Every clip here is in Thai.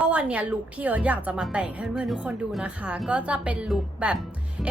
ก็วันนี้ลุคที่เอิร์ธอยากจะมาแต่งให้เพื่อนๆทุกคนดูนะคะ ก็จะเป็นลุคแบบ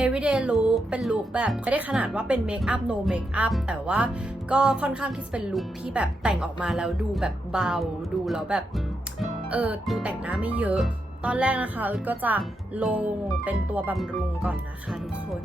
everyday look เป็นลุคแบบไม่ได้ขนาดว่าเป็นเมคอัพ no เมคอัพแต่ว่าก็ค่อนข้างที่จะเป็นลุคที่แบบแต่งออกมาแล้วดูแบบเบาดูแล้วแบบเออดูแต่งหน้าไม่เยอะ ตอนแรกนะคะเอิร์ธก็จะลงเป็นตัวบำรุงก่อนนะคะทุกคน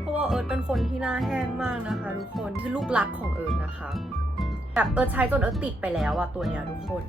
เพราะว่าเอิร์ธเป็นคนที่หน้าแห้งมากนะคะ ทุกคนคือลูกรักของเอิร์ธนะคะแบบเอิร์ธใช้จนเอิร์ธติดไปแล้วอะตัวเนี้ยทุกคน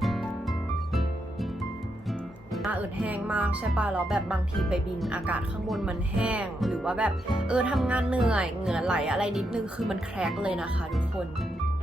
หน้าเอิดแห้งมากใช่ป่ะแล้วแบบบางทีไปบินอากาศข้างบนมันแห้ง หรือว่าแบบเออทำงานเหนื่อยเหงื่อไหลอะไรนิดนึงคือมันแครกเลยนะคะทุกคน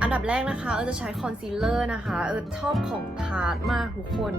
อันดับแรกนะคะเออจะใช้คอนซีลเลอร์นะคะเออชอบของทาร์ตมากทุกคน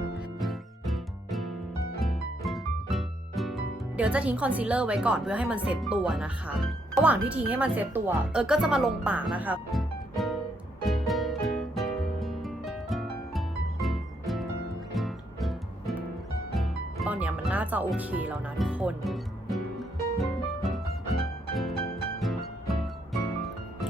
เดี๋ยวจะทิ้งคอนซีลเลอร์ไว้ก่อนเพื่อให้มันเซ็ตตัวนะคะ ระหว่างที่ทิ้งให้มันเซ็ตตัว เออก็จะมาลงปากนะคะ ตอนนี้มันน่าจะโอเคแล้วนะทุกคน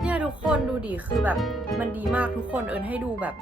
เนี่ยทุกคนดูดิคือแบบมันดีมากทุกคนเอิญให้ดูแบบ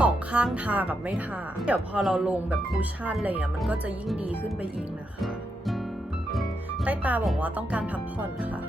สองข้างทากับไม่ทา เดี๋ยวพอเราลงแบบคูชั่นอะไรเงี้ยมันก็จะยิ่งดีขึ้นไปอีกนะคะ ใต้ตาบอกว่าต้องการพักผ่อนค่ะ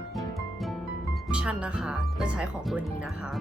คูชั่นนะคะเอิญใช้ของตัวนี้นะคะ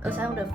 เอิญใช้ของเดอะ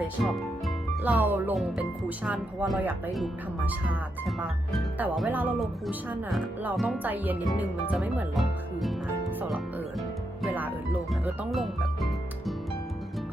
เราลงเป็นคูชั่น เพราะว่าเราอยากได้ลุคธรรมชาติใช่ปะแต่ว่าเวลาเราลงคูชั่นอะเราต้องใจเย็นนิดนึงมันจะไม่เหมือนรองพื้นนะสำหรับเอิร์ดเวลาเอิร์ดลงนะเอิร์ดต้องลงแบบ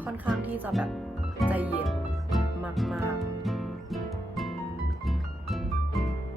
ค่อนข้างที่จะแบบใจเย็นมากๆ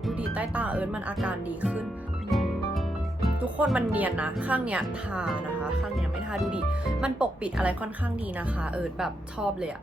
ดูดีใต้ตาเอิร์ดมันอาการดีขึ้น ทุกคนมันเนียนนะ ข้างเนี้ยทานะคะ ข้างเนี้ยไม่ทาดูดีมันปกปิดอะไรค่อนข้างดีนะคะ เอิร์ดแบบชอบเลยอะ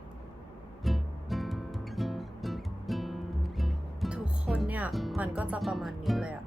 เนี่ยมันก็จะประมาณนี้เลยอะ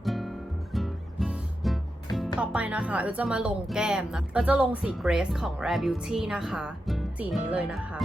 ต่อไปนะคะเออจะมาลงแก้มนะเออจะลงสีเกรสของ Rare Beauty นะคะสีนี้เลยนะคะ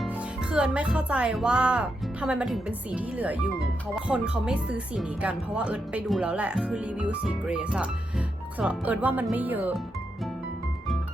เคือเอิญไม่เข้าใจว่าทำไมมันถึงเป็นสีที่เหลืออยู่ เพราะว่าคนเขาไม่ซื้อสีนี้กัน เพราะว่าเอิร์ธไปดูแล้วแหละ คือรีวิวสีเกรสอะสำหรับเอิร์ธว่ามันไม่เยอะ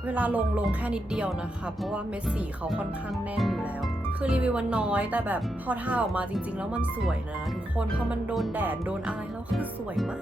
เวลาลงลงแค่นิดเดียวนะคะ เพราะว่าเม็ดสีเขาค่อนข้างแน่นอยู่แล้ว คือรีวิวมันน้อย แต่แบบพอทาออกมาจริง ๆ แล้วมันสวยนะ ทุกคนพอมันโดนแดดโดนอะไรแล้วคือสวยมาก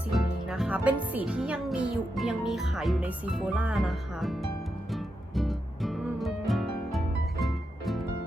สีนี้นะคะ เป็นสีที่ยังมีอยู่ยังมีขายอยู่ในซีโฟล่านะคะ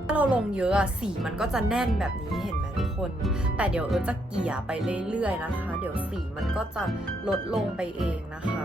ถ้าเราลงเยอะอะสีมันก็จะแน่นแบบนี้เห็นไหมทุกคน แต่เดี๋ยวเออจะเกลี่ยไปเรื่อยๆนะคะ เดี๋ยวสีมันก็จะลดลงไปเองนะคะ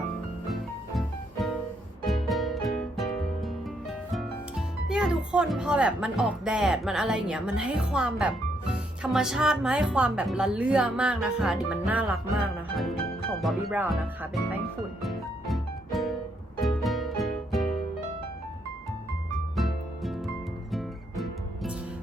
คนพอแบบมันออกแดดมันอะไรอย่างเงี้ยมันให้ความแบบธรรมชาติมาให้ความแบบละเลื่อมากนะคะดิมันน่ารักมากนะคะดูดิของ Bobbi Brown นะคะ เป็นแป้งฝุ่น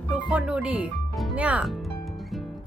ทุกคนดูดิ เนี่ย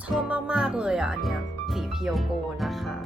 ชอบมาก ๆ เลยอะ อันเนี้ยสีเพียวโกนะคะ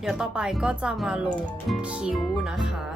เดี๋ยวต่อไปก็จะมาลงคิ้วนะคะ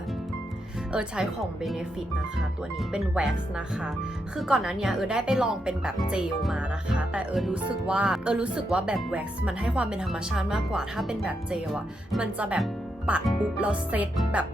เออใช้ของ Benefit นะคะ ตัวนี้เป็นแว็กซ์นะคะ คือก่อนหน้านี้เออได้ไปลองเป็นแบบเจลมานะคะ แต่เออรู้สึกว่าเออรู้สึกว่าแบบแว็กซ์มันให้ความเป็นธรรมชาติมากกว่า ถ้าเป็นแบบเจลอะมันจะแบบปัดปุ๊บแล้วเซตแบบ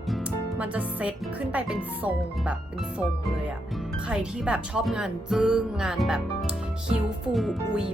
มันจะเซตขึ้นไปเป็นทรงแบบเป็นทรงเลยอะใครที่แบบชอบงานจึ้งงานแบบคิ้วฟูอุย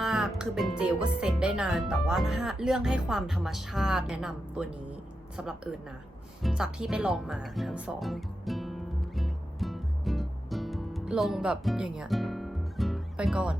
มาก ๆ คือเป็นเจลก็เซตได้นาน แต่ว่าถ้าเรื่องให้ความธรรมชาติแนะนำตัวนี้สำหรับเอิญนะ จากที่ไปลองมาทั้งสอง ลงแบบอย่างเงี้ย ไปก่อน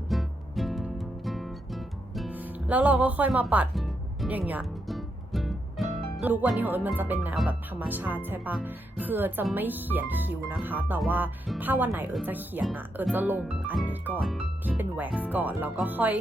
แล้วเราก็ค่อยมาปัดอย่างเงี้ยลุกวันนี้ของเอิญมันจะเป็นแนวแบบธรรมชาติใช่ปะคือจะไม่เขียนคิ้วนะคะ แต่ว่าถ้าวันไหนเอิญจะเขียนอะเอิญจะลงอันนี้ก่อนที่เป็นแว็กซ์ก่อน แล้วก็ค่อย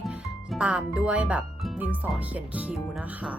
ตามด้วยแบบดินสอเขียนคิ้วนะคะ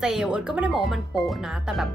เจลเอิร์ก็ไม่ได้มองว่ามันโปะนะ แต่แบบ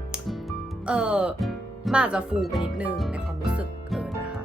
เออมันอาจจะฟูไปนิดนึงในความรู้สึกเออนะคะ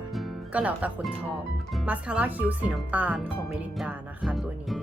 ก็แล้วแต่คนชอบมาสคาร่าคิ้วสีน้ำตาลของเมลินดานะคะ ตัวนี้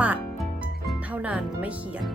ปัดเท่านั้นไม่เขียน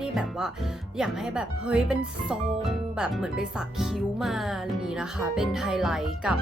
ไม่ได้แบบว่าอยากให้แบบเฮ้ยเป็นทรงแบบเหมือนไปสักคิ้วมาอะไรนี้นะคะ เป็นไฮไลท์กับ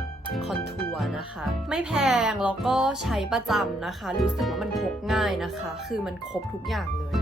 คอนทัวร์นะคะ ไม่แพงแล้วก็ใช้ประจำนะคะ รู้สึกว่ามันพกง่ายนะคะ คือมันครบทุกอย่างเลย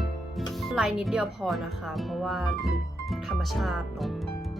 ไลท์นิดเดียวพอนะคะ เพราะว่าลุคธรรมชาติเนาะ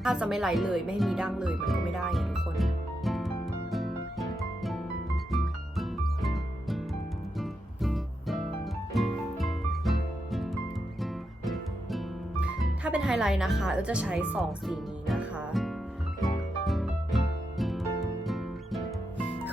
ถ้าจะไม่ไลท์เลยไม่ให้มีดั้งเลยมันก็ไม่ได้ทุกคน เป็นไฮไลท์นะคะเออจะใช้ 2 สีนี้นะคะ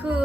คือ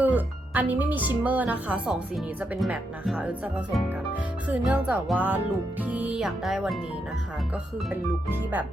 อันนี้ไม่มีชิมเมอร์นะคะ2สีนี้จะเป็นแมตต์นะคะเออจะผสมกัน คือเนื่องจากว่าลุคที่อยากได้วันนี้นะคะ ก็คือเป็นลุคที่แบบ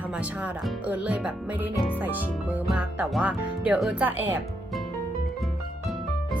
ธรรมชาติอะเออเลยแบบไม่ได้เน้นใส่ชิมเมอร์มาก แต่ว่าเดี๋ยวเออจะแอบ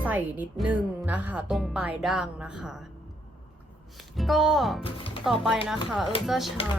ใส่นิดนึงนะคะ ตรงปลายด่างนะคะ ก็ต่อไปนะคะเออจะใช้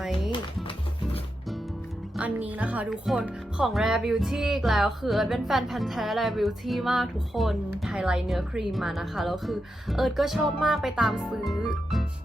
อันนี้นะคะทุกคนของ Rare Beauty อีกแล้วคือเอิร์ธเป็นแฟนพันธ์แท้ Rare Beauty มากทุกคนไฮไลท์เนื้อครีมมานะคะ แล้วคือเอิร์ธก็ชอบมากไปตามซื้อ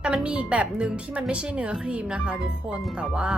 แต่มันมีอีกแบบหนึ่งที่มันไม่ใช่เนื้อครีมนะคะทุกคนแต่ว่า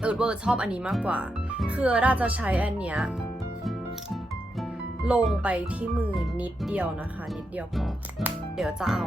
เอิร์ธเวิร์ดชอบอันนี้มากกว่า คือเอิร์ธอาจจะใช้อันเนี้ยลงไปที่มือนิดเดียวนะคะ นิดเดียวพอ เดี๋ยวจะเอา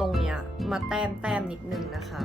ตรงเนี้ยมาแต้มแต้มนิดนึงนะคะ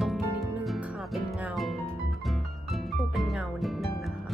ตรงนี้นิดนึงค่ะเป็นเงาดูเป็นเงานิดนึงนะคะ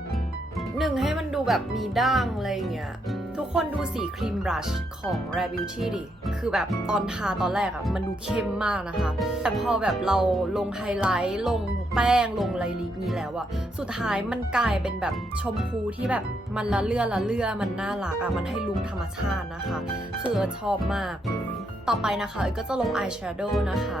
หนึ่งให้มันดูแบบมีด่างอะไรอย่างเงี้ย ทุกคนดูสีครีมบลัชของ Rare Beauty ดิ คือแบบตอนทาตอนแรกอะมันดูเข้มมากนะคะ แต่พอแบบเราลงไฮไลท์ลงแป้งลงไรลิกนี้แล้วอะสุดท้ายมันกลายเป็นแบบชมพูที่แบบมันละเลื่อละเลื่อมันน่ารักอะมันให้ลุคธรรมชาตินะคะ คือชอบมากเลยต่อไปนะคะเอิร์ทก็จะลงอายแชโดว์นะคะ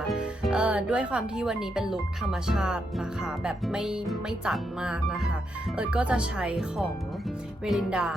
เอ่อด้วยความที่วันนี้เป็นลุคธรรมชาตินะคะ แบบไม่ไม่จัดมากนะคะ เอิร์ก็จะใช้ของเมลินดา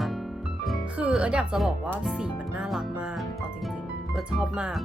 คือเอิร์อยากจะบอกว่าสีมันน่ารักมากเอาจริง อชอบมาก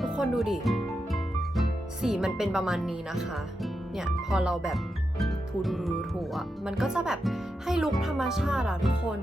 ทุกคนดูดิ สีมันเป็นประมาณนี้นะคะ เนี่ยพอเราแบบทูดูดูถูอะมันก็จะแบบให้ลุคธรรมชาติอะทุกคน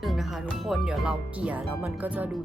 หนึ่งนะคะทุกคนเดี๋ยวเราเกลี่ยแล้วมันก็จะดู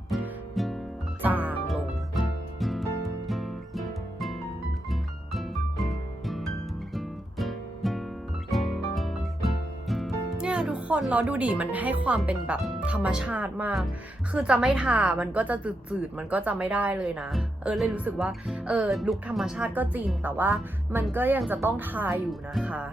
คนแล้วดูดิมันให้ความเป็นแบบธรรมชาติมาก คือจะไม่ทามันก็จะจืดๆมันก็จะไม่ได้เลยนะ เออเลยรู้สึกว่า เออลุคธรรมชาติก็จริง แต่ว่ามันก็ยังจะต้องทาอยู่นะคะ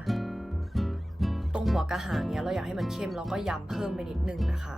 ตรงหัวกระหางเนี้ยเราอยากให้มันเข้มเราก็ย้ำเพิ่มไปนิดนึงนะคะ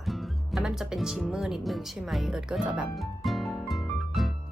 แล้วมันจะเป็นชิมเมอร์นิดนึงใช่ไหมเอิร์ดก็จะแบบ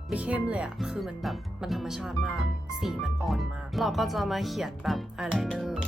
ไม่เข้มเลยอะคือมันแบบมันธรรมชาติมาก สีมันอ่อนมาก เราก็จะมาเขียนแบบอายไลเนอร์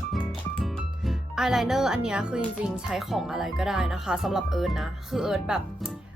อายไลเนอร์อันเนี้ยคือจริงๆ ใช้ของอะไรก็ได้นะคะสำหรับเอิร์ธนะ คือเอิร์ธแบบ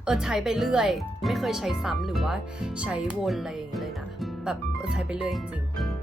เอิร์ธใช้ไปเรื่อย ไม่เคยใช้ซ้ำหรือว่าใช้วนอะไรอย่างเงี้ยเลยนะ แบบเอิร์ธใช้ไปเรื่อยจริงๆ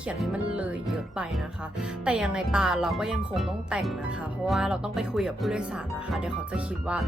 เขียนให้มันเลยเยอะไปนะคะ แต่ยังไงตาเราก็ยังคงต้องแต่งนะคะ เพราะว่าเราต้องไปคุยกับผู้โดยสารนะคะ เดี๋ยวเขาจะคิดว่า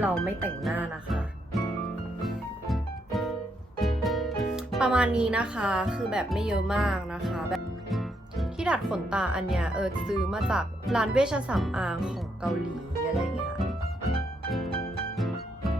เราไม่แต่งหน้านะคะ ประมาณนี้นะคะคือแบบไม่เยอะมากนะคะแบบที่ดัดขนตาอันเนี้ยเออซื้อมาจากร้านเวชสำอางของเกาหลีอะไรอย่างเงี้ย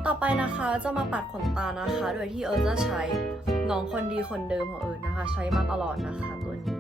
ต่อไปนะคะจะมาปัดขนตานะคะ โดยที่เอิร์ธจะใช้ น้องคนดีคนเดิมของเอิร์ธนะคะ ใช้มาตลอดนะคะ ตัวนี้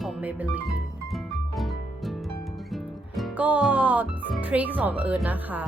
ของ Maybelline ก็ทริคสำหรับเอิร์ธนะคะ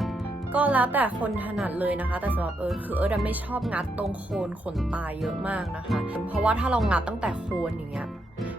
ก็แล้วแต่คนถนัดเลยนะคะ แต่สำหรับเอิร์ธคือเอิร์ธไม่ชอบงัดตรงโคนขนตาเยอะมากนะคะ เพราะว่าถ้าเรางัดตั้งแต่โคนอย่างเงี้ย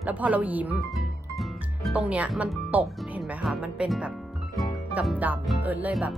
แล้วพอเรายิ้ม ตรงเนี้ยมันตกเห็นไหมคะ มันเป็นแบบดำๆเอิร์ธเลยแบบ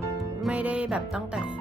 ไม่ได้แบบตั้งแต่โค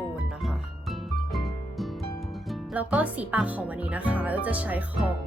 แล้วก็สีปากของวันนี้นะคะเร์ธจะใช้ของ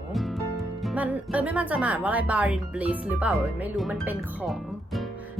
มันเออไม่มันจะมาอ่านว่าอะไรบารินบลิสหรือเปล่าเออไม่รู้มันเป็นของ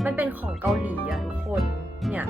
มันเป็นของเกาหลีอะทุกคนเนี่ย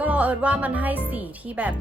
ก็เอิร์ดว่ามันให้สีที่แบบ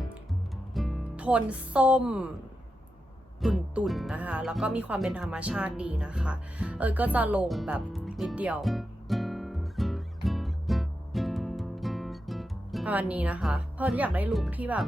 โทนส้มตุ่นๆนะคะ แล้วก็มีความเป็นธรรมชาติดีนะคะ เอิร์ดก็จะลงแบบนิดเดียวประมาณนี้นะคะ เพราะอยากได้ลุคที่แบบ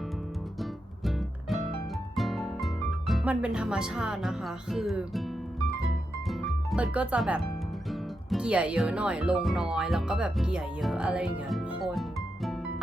มันเป็นธรรมชาตินะคะ คือเอิร์ดก็จะแบบเกี่ยเยอะหน่อยลงน้อย แล้วก็แบบเกี่ยเยอะอะไรอย่างเงี้ยทุกคน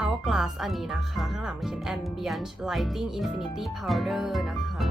Hourglass อันนี้นะคะ ข้างหลังมันเขียน Ambient Lighting Infinity Powder นะคะ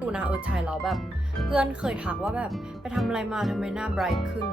ดูนะเออใช้แล้วแบบเพื่อนเคยทักว่าแบบไปทำอะไรมาทำไมหน้าไบรท์ขึ้น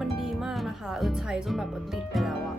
มันดีมากนะคะ เออใช้จนแบบเออติดไปแล้วอะ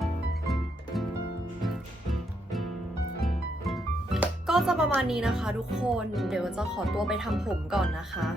จะประมาณนี้นะคะ ทุกคน เดี๋ยวจะขอตัวไปทำผมก่อนนะคะ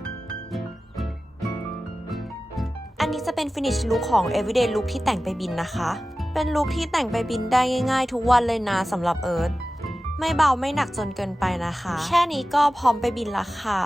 อันนี้จะเป็น finish look ของ everyday look ที่แต่งไปบินนะคะ เป็นลุคที่แต่งไปบินได้ง่าย ๆ ทุกวันเลยนะสำหรับเอิร์ธไม่เบาไม่หนักจนเกินไปนะคะ แค่นี้ก็พร้อมไปบินและค่ะ